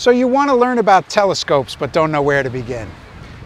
So you want to learn about telescopes but don't know where to begin.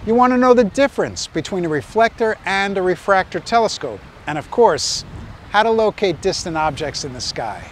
You want to know the difference between a reflector and a refractor telescope. And of course, how to locate distant objects in the sky.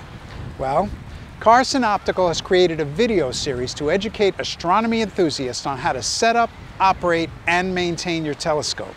Well, Carson Optical has created a video series to educate astronomy enthusiasts on how to set up, operate, and maintain your telescope.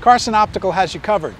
Carson Optical has you covered.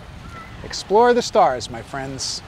Explore the stars, my friends.